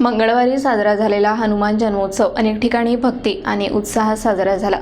मंगळवारी साजरा झालेला हनुमान जन्मोत्सव अनेक ठिकाणी भक्ती आणि उत्साहात साजरा झाला.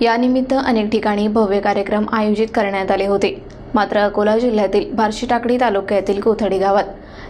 यानिमित्त अनेक ठिकाणी भव्य कार्यक्रम आयोजित करण्यात आले होते. मात्र अकोला जिल्ह्यातील बार्शी टाकडी तालुक्यातील कोथडी गावात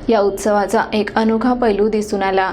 या उत्सवाचा एक अनोखा पैलू दिसून आला.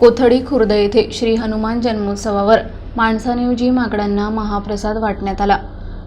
कोथडी खुर्द येथे श्री हनुमान जन्मोत्सवावर माणसांऐवजी माकडांना महाप्रसाद वाटण्यात आला.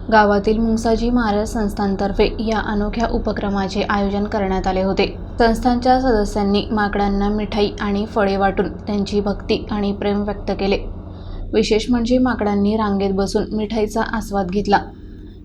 गावातील मुंगसाजी महाराज संस्थांतर्फे या अनोख्या उपक्रमाचे आयोजन करण्यात आले होते. संस्थांच्या सदस्यांनी माकडांना मिठाई आणि फळे वाटून त्यांची भक्ती आणि प्रेम व्यक्त केले. विशेष म्हणजे माकडांनी रांगेत बसून मिठाईचा आस्वाद घेतला.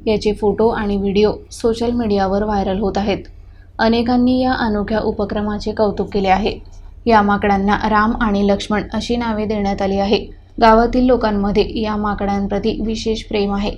याचे फोटो आणि व्हिडिओ सोशल मीडियावर व्हायरल होत आहेत. अनेकांनी या अनोख्या उपक्रमाचे कौतुक केले आहे. या माकडांना राम आणि लक्ष्मण अशी नावे देण्यात आली आहे. गावातील लोकांमध्ये या माकडांप्रती विशेष प्रेम आहे.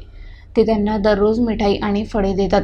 ते त्यांना दररोज मिठाई आणि फळे देतात.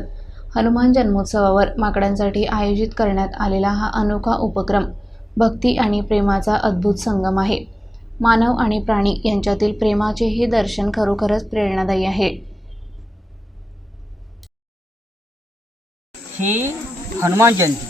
हनुमान जन्मोत्सवावर माकडांसाठी आयोजित करण्यात आलेला हा अनोखा उपक्रम भक्ती आणि प्रेमाचा अद्भुत संगम आहे. मानव आणि प्राणी यांच्यातील प्रेमाचे हे दर्शन खरोखरच प्रेरणादायी आहे. ही हनुमान जयंती.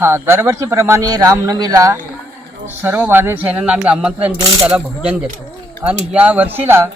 हा दरवर्षीप्रमाणे रामनवमीला सर्व वानर सैन्यांना आम्ही आमंत्रण देऊन त्याला भोजन देतो. आणि या वर्षीला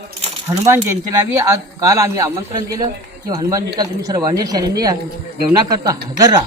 हनुमान जयंतीला बी आज काल आम्ही आमंत्रण दिलं की हनुमान तुम्ही सर्व वानर सैन्यांनी जेवणाकरता हजर राहा.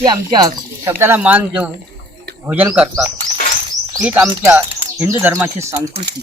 ती आमच्या शब्दाला मान देऊन भोजन करतात. हीच आमच्या हिंदू धर्माची संस्कृती.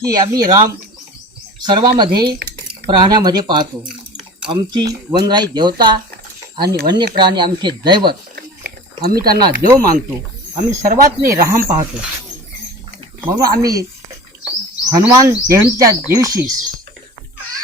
की आम्ही राम सर्वामध्ये प्राण्यामध्ये पाहतो. आमची वनराई देवता आणि वन्य प्राणी आमचे दैवत. आम्ही त्यांना देव मानतो. आम्ही सर्वात राम पाहतो. म्हणून आम्ही हनुमान जयंतीच्या दिवशी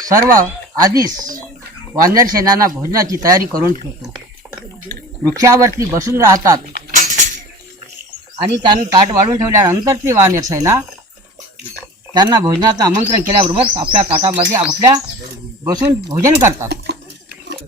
सर्व आधीच वानर सेनांना भोजनाची तयारी करून ठेवतो. वृक्षावरती बसून राहतात. आणि त्यांना ताट वाढून ठेवल्यानंतर ती वानर सेना त्यांना भोजनाचं आमंत्रण केल्याबरोबर आपल्या ताटामध्ये आपल्या बसून भोजन करतात.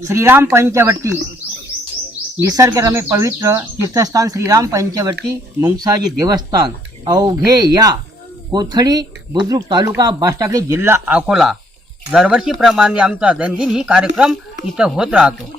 श्रीराम पंचवटी निसर्गरम्य पवित्र तीर्थस्थान श्रीराम पंचवटी मुंगसाजी देवस्थान. अवघे या. कोथळी बुद्रुक तालुका बाष्टाकडी जिल्हा अकोला. दरवर्षीप्रमाणे आमचा दैनंदिन ही कार्यक्रम इथं होत राहतो.